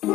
I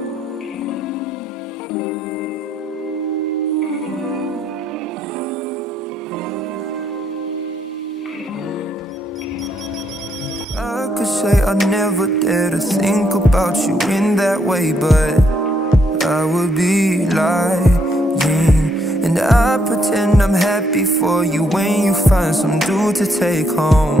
could say I never dare to think about you in that way, but I would be lying. And I pretend I'm happy for you when you find some dude to take home.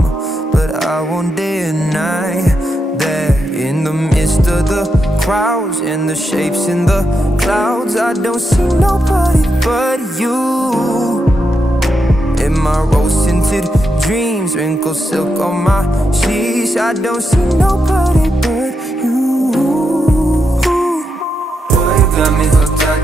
But I won't deny that in the midst of the crowds and the shapes in the clouds, I don't see nobody but you. In my rose-scented dreams, wrinkled silk on my sheets. I don't see nobody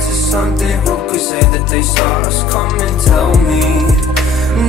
to something. Who could say that they saw us Come and Tell me,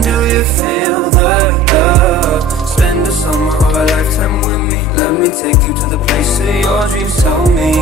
do you feel the love? Spend a summer or a lifetime with me. Let me take you to the place of your dreams. Tell me,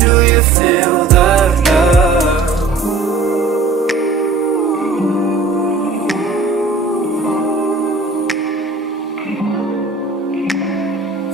do you feel the love?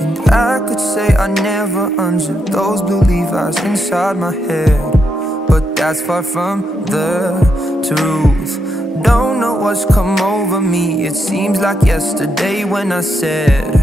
And I could say I never unzipped those blue Levi's inside my head. But that's far from the truth. Don't know what's come over me. It seems like yesterday when I said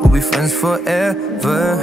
we'll be friends forever.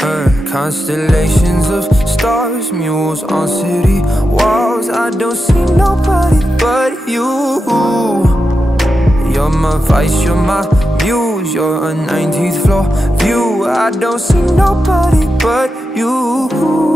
Her constellations of stars, mules on city walls. I don't see nobody but you. You're my vice, you're my muse, you're a 19th floor view. I don't see nobody but you.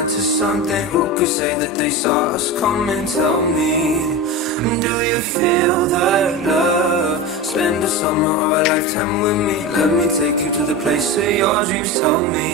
Onto something. Who could say that they saw us coming? Tell me, do you feel that love? Spend a summer or a lifetime with me. Let me take you to the place of your dreams. Tell me.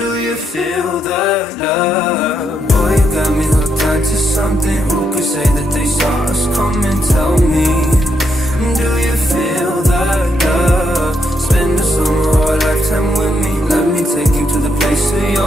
Do you feel that love? Boy, you got me hooked onto something. Who could say that they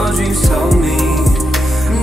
your dreams told me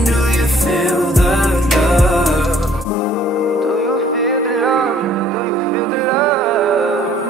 Do you feel the love? Do you feel the love? Do you feel the love?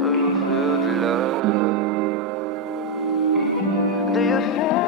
Do you feel the love? Do you feel